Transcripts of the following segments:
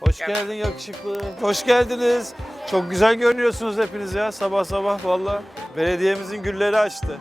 Hoş geldin yakışıklı. Hoş geldiniz. Çok güzel görünüyorsunuz hepiniz ya sabah sabah valla. Belediyemizin gülleri açtı.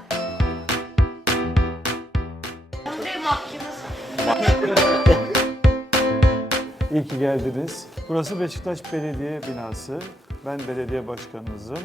İyi ki geldiniz. Burası Beşiktaş Belediye binası. Ben belediye başkanınızım.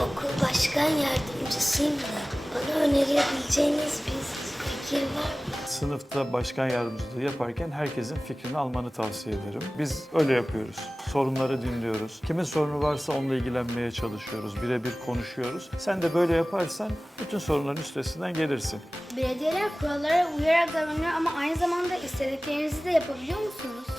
Okul başkan yardımcısıyım da bana önerebileceğiniz bir fikir var mı? Sınıfta başkan yardımcılığı yaparken herkesin fikrini almanı tavsiye ederim. Biz öyle yapıyoruz. Sorunları dinliyoruz. Kimin sorunu varsa onunla ilgilenmeye çalışıyoruz. Birebir konuşuyoruz. Sen de böyle yaparsan bütün sorunların üstesinden gelirsin. Belediyeler kurallara uyarak davranıyor ama aynı zamanda istediklerinizi de yapabiliyor musunuz?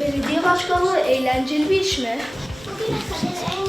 Belediye başkanlığı eğlenceli bir iş mi? Bugüne kadar en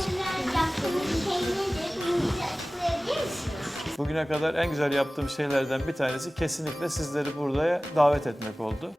Bugüne kadar en güzel yaptığım şeylerden bir tanesi kesinlikle sizleri buraya davet etmek oldu.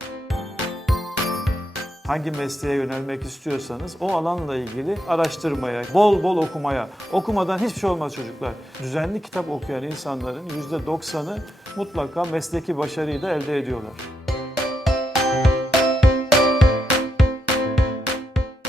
Hangi mesleğe yönelmek istiyorsanız o alanla ilgili araştırmaya, bol bol okumaya. Okumadan hiçbir şey olmaz çocuklar. Düzenli kitap okuyan insanların %90'ı mutlaka mesleki başarıyı da elde ediyorlar.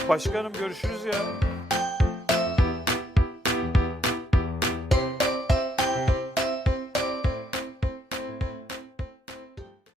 Başkanım görüşürüz ya.